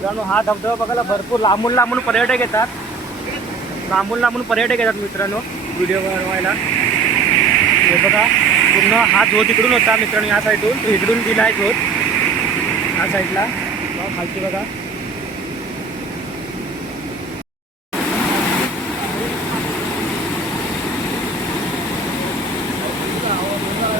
मित्रांनो हा धबधबा बघायला भरपूर लांबून लांबून पर्यटक येतात. लांबून लांबून पर्यटक येतात मित्रांनो व्हिडिओ बनवायला. हे बघा पूर्ण हा झोत इकडून होता मित्रांनो या साईडून तो इकडून दिला आहे झोत या साईडला खालची बघा.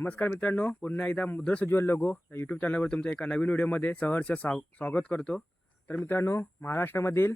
नमस्कार मित्रांनो पुन्हा एकदा मुद्रा लोगो या यूट्यूब चॅनलवर तुमच्या एका नवीन व्हिडिओमध्ये सहर्ष स्वा स्वागत करतो. तर मित्रांनो महाराष्ट्रामधील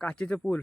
काचेचं पूल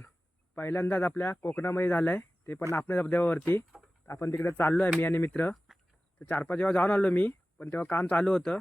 पहिल्यांदाच आपल्या कोकणामध्ये झालं आहे ते पण आपल्या धबधब्यावरती आपण तिकडे चाललो आहे मी आणि मित्र. तर चार पाच वेळा जाऊन आलो मी पण तेव्हा काम चालू होतं.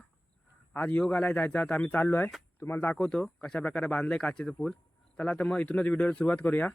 आज योग आला आहे जायचा तर आम्ही चाललो आहे तुम्हाला दाखवतो कशाप्रकारे बांधलं आहे काचेचं पूल. चला तर मग इथूनच व्हिडिओला सुरुवात करूया.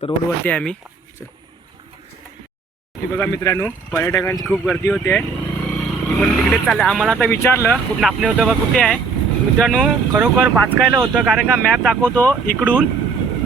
तर रोडवरती आहे आम्ही. हे बघा मित्रांनो पर्यटकांची खूप गर्दी होते. पण तिकडेच चाललं. आम्हाला आता विचारलं कुठं नापणे होतं बा कुठे आहे? मित्रांनो खरोखर वाचकायला होतं कारण का मॅप दाखवतो इकडून.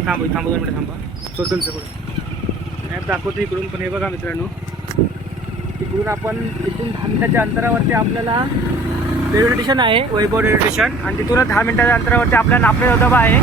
थांबू थांबू दोन मिनिटं थांबा. सोचल सगळं मॅप दाखवतो इकडून पण हे बघा मित्रांनो. इकडून आपण इथून दहा मिनिटाच्या अंतरावरती आपल्याला रेल्वे स्टेशन आहे वैभव रेल्वे स्टेशन आणि तिथूनच दहा मिनिटाच्या अंतरावरती आपल्याला नापणे धबधबा आहे.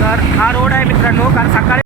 तर हा रोड आहे मित्रांनो कारण सकाळी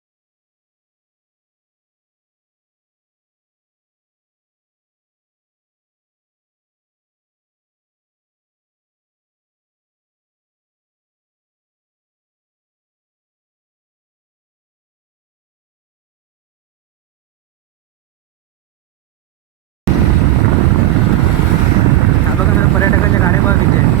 हा बघा मला पर्यटकांच्या गाड्या बघा किती आहेत.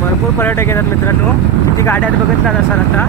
भरपूर पर्यटक येतात मित्रांनो. किती गाड्या आहेत असाल आता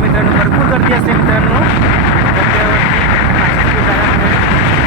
मित्रांनो भरपूर गर्दी असते मित्रांनो. रस्त्यावरती, नाशिकची जागांमध्ये.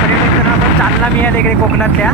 पर्यटकांना आपण चालना मिळाली इकडे कोकणातल्या.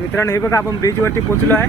मित्रांनो हे बघा आपण ब्रिजवरती पोचलो आहे.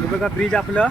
हे बघा ब्रिज आपलं.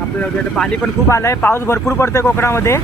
आपलं पाणी पण खूप आलं आहे पाऊस भरपूर पडतोय कोकणामध्ये.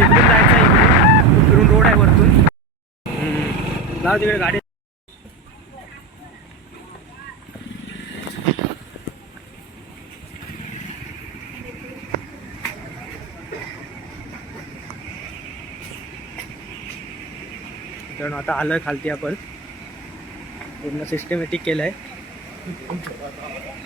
तर इकडून जायचं आहे इकडून रोड आहे वरतून जाऊ तिकडे गाडी कारण आता आलं खालती आपण. पूर्ण सिस्टमॅटिक केलं आहे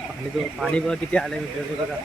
पाणी बघ- पाणी बघा किती आलंय मित्रांनो बघा.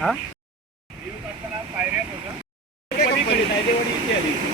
हा?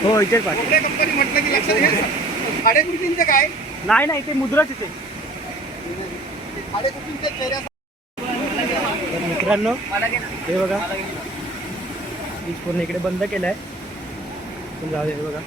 हो कुठल्या कंपनी म्हटलं की लक्षात घे. खाडेकुर्तींचं काय? नाही नाही ते मुद्राच इथे चेहऱ्या मित्रांनो हे बघा. बीच पूर्ण इकडे बंद केलं आहे पण जाऊ दे बघा.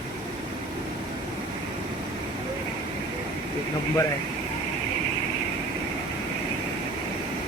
एक नंबर आहे.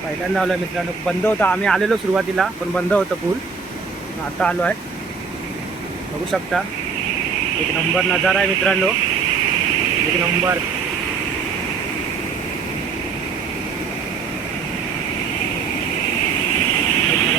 पहिल्यांदा आलो आहे मित्रांनो. बंद होता. आम्ही आलेलो सुरुवातीला पण बंद होतं पूल. आता आलो आहे बघू शकता. एक नंबर नजारा आहे मित्रांनो. एक नंबर.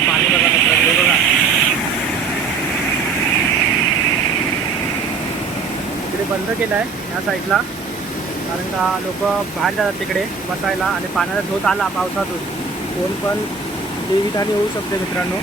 पाणी बघा मित्रांनो, बघा इकडे बंद केलं आहे या साईडला. कारण का लोक बाहेर जातात तिकडे बसायला आणि पाण्याचा धोत आला पावसातून. कोण पण देवीठाणी होऊ शकते मित्रांनो.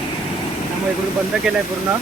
त्यामुळे इकडून बंद केलं आहे पूर्ण.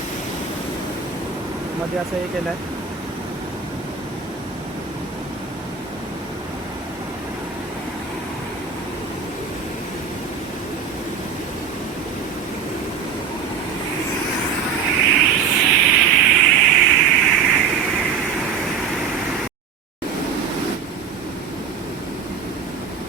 मध्ये असं हे केलं आहे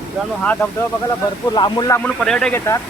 मित्रांनो हा धबधबा बघायला भरपूर लांबून लांबून पर्यटक येतात.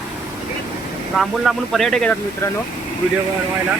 लांबून लांबून पर्यटक येतात मित्रांनो व्हिडिओ बनवायला.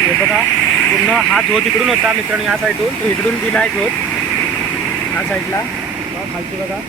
हे बघा पूर्ण हा झोत इकडून होता मित्रांनो या साईडून. तो इकडून दिला आहे झोत. ह्या साईडला. हा, खालची बघा.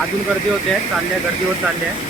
अजून गर्दी होते चालली आहे गर्दी होत चालली आहे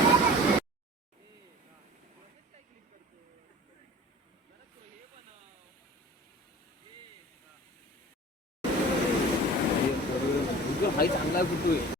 हाही चांगला कुठू आहे?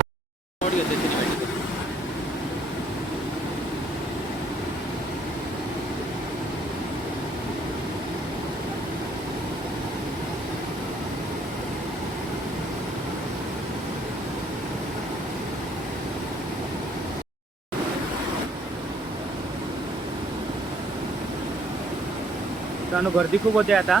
गर्दी खूप होते आता.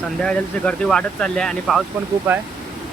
संध्याकाळची गर्दी वाढत चालली आहे आणि पाऊस पण खूप आहे.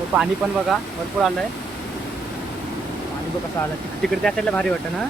व पाणी पण बघा भरपूर आलं आहे पाणी बघा कसं आलं तिक- तिकडे त्या साईडला भारी वाटतं ना?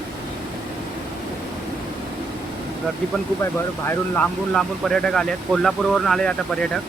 गर्दी पण खूप आहे. बरं बाहेरून लांबून लांबून पर्यटक आले आहेत. कोल्हापूरवरून आले आता पर्यटक.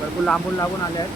भरपूर लांबून लांबून आले आहेत.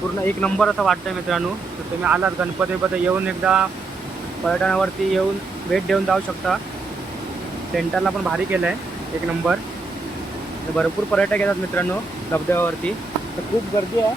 पूर्ण एक नंबर असं वाटतं मित्रांनो. तर तुम्ही आलात गणपतीमध्ये येऊन एकदा पर्यटनावरती येऊन भेट देऊन जाऊ शकता. सेंटरला पण भारी केलं आहे एक नंबर. तर भरपूर पर्यटक येतात मित्रांनो धबधब्यावरती. तर खूप गर्दी आहे.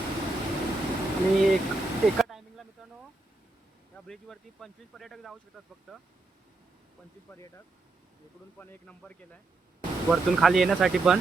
आणि एक एका टायमिंगला मित्रांनो या ब्रिजवरती पंचवीस पर्यटक जाऊ शकतात फक्त. पंचवीस पर्यटक. इकडून पण एक नंबर केला आहे वरतून खाली येण्यासाठी पण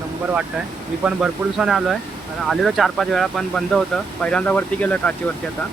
नंबर वाटत आहे मी पण भरपूर दिवसाने आलो आहे आणि आलेलो चार पाच वेळा पण बंद होतं. पहिल्यांदा वरती गेलो काचीवरती आता.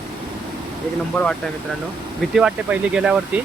एक नंबर वाटत आहे मित्रांनो. भीती वाटते पहिली गेल्यावरती.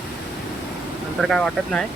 नंतर काय वाटत नाही.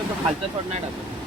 तुझं तो खालचा शॉट नाही टाकत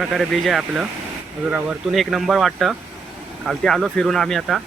प्रकारे ब्रिज आहे आपलं. बघा वरतून एक नंबर वाटतं. खालती आलो फिरून आम्ही आता.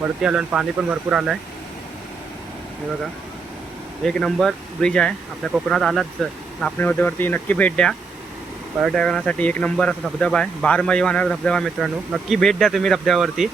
वरती आलो आणि पाणी पण भरपूर आलं आहे हे बघा. एक नंबर ब्रिज आहे. आपल्या कोकणात आलाच तर नापणेवरती नक्की भेट द्या. पर्यटकांसाठी एक नंबर असा धबधबा आहे. बारमाही वाहणारा धबधबा मित्रांनो. नक्की भेट द्या तुम्ही धबधब्यावरती.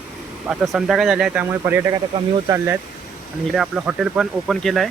आता संध्याकाळ झाली आहे त्यामुळे पर्यटक आता कमी होत चालले आहेत आणि इकडे आपलं हॉटेल पण ओपन केलं आहे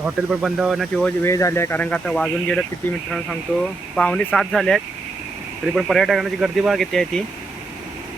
हॉटेल पण बंद होण्याची वेळ वेळ झाली आहे कारण का आता वाजून गेलं किती मित्रांनो सांगतो पाहुणे सात झाले आहेत. तरी पण पर्यटकांची गर्दी बघा किती आहे ती.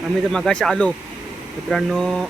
आम्ही जर मगाशी आलो. मित्रांनो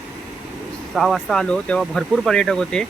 सहा वाजता आलो तेव्हा भरपूर पर्यटक होते.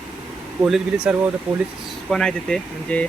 पोलीस बिलीस सर्व होतं पोलीस पण आहे तिथे म्हणजे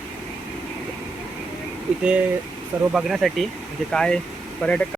इथे सर्व बघण्यासाठी म्हणजे काय पर्यटक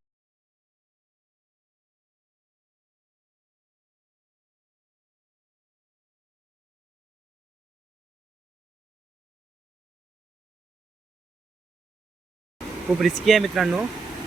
खूप रिस्की आहे मित्रांनो.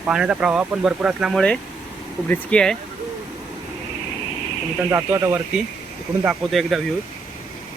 पाण्याचा प्रवाह पण भरपूर असल्यामुळे खूप रिस्की आहे. मित्रांनो जातो आता वरती. इकडून दाखवतो एकदा व्ह्यू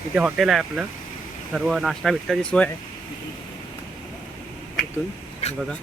इथे हॉटेल आहे आपलं. सर्व नाश्ता बिष्टाची सोय आहे. इथून बघा.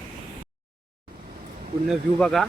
पूर्ण व्ह्यू बघा.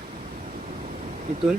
इथून.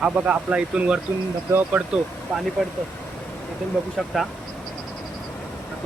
हा बघा आपला इथून वरतून धबधबा पडतो. पाणी पडतं. इथून बघू शकता.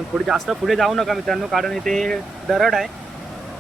पण पुढे जास्त पुढे जाऊ नका मित्रांनो कारण इथे दरड आहे.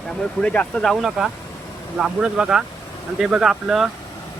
त्यामुळे पुढे जास्त जाऊ नका. लांबूनच बघा. आणि ते बघा आपलं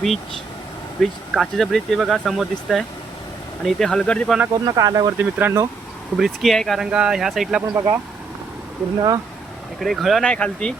बीच बीच काचेचं ब्रिज ते बघा समोर दिसतं आहे आणि इथे हलगर्जीपणा करू नका आल्यावरती मित्रांनो. खूप रिस्की आहे कारण का ह्या साईडला पण बघा. पूर्ण इकडे घळण आहे खालती.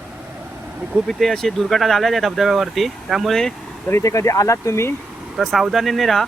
खूप इथे अशी दुर्घटना झाल्या त्या धबधब्यावरती. त्यामुळे जर इथे कधी आलात तुम्ही तर सावधानीने राहा.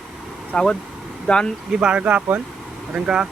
सावधानगी बाळगा आपण. कारण का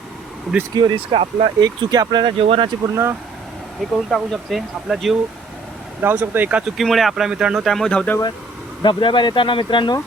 रिस्की रिस्क आपला एक चुकी आपल्याला जेवणाची पूर्ण हे करून टाकू शकते. आपला जीव जाऊ शकतो एका चुकीमुळे आपला मित्रांनो. त्यामुळे धबधब्या धबधब्यावर येताना मित्रांनो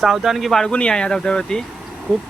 सावधानगी बाळगून या या धबधब्यावरती. खूप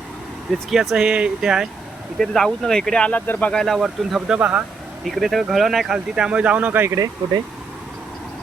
रिस्की असं हे इथे आहे. इथे तर जाऊच नका. इकडे आलात जर बघायला वरतून धबधबा हा. इकडे सगळं घळं नाही खालती त्यामुळे जाऊ नका इकडे. कुठे?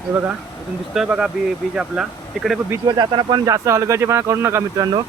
हे बघा. इथून दिसतोय बघा बी बीच आपला. तिकडे पण बीचवर जाताना पण जास्त हलगर्जीपणा करू नका मित्रांनो.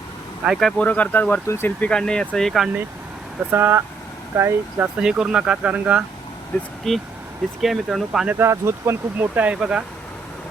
काय काय पोरं करतात वरतून सेल्फी काढणे असं हे काढणे. तसा काही जास्त हे करू नका कारण का रिस्की रिस्की आहे मित्रांनो. पाण्याचा झोत पण खूप मोठा आहे बघा.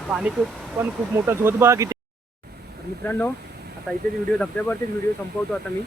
पाणी खूप पण खूप मोठा झोत बघा किती. मित्रांनो आता इथेच व्हिडिओ धबधब्यावरतीच व्हिडिओ संपवतो आता मी.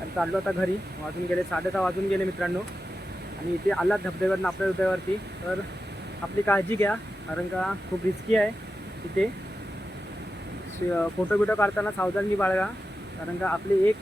आणि चाललो आता घरी. वाजून गेले साडेसहा वाजून गेले मित्रांनो. आणि इथे आलात धबधब्यावर आपल्या हृदयावरती तर आपली काळजी घ्या कारण का खूप रिस्की आहे तिथे फोटो बिटो काढताना सावधानगी बाळगा. कारण का आपली एक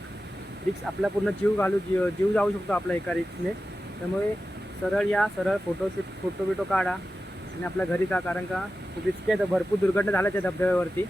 रिक्स आपला पूर्ण जीव घालू जीव जीव जाऊ शकतो आपला एका रिक्सने. त्यामुळे सरळ या सरळ फोटोशूट फोटो बिटो काढा आणि आपल्या घरी जा कारण का खूप रिस्की आहे तर भरपूर दुर्घटना झाल्या त्या धबधब्यावरती.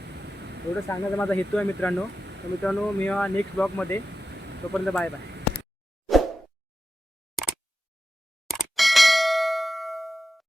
एवढं सांगण्याचा माझा हेतू आहे मित्रांनो. तर मित्रांनो मी नेक्स्ट ब्लॉगमध्ये तोपर्यंत बाय बाय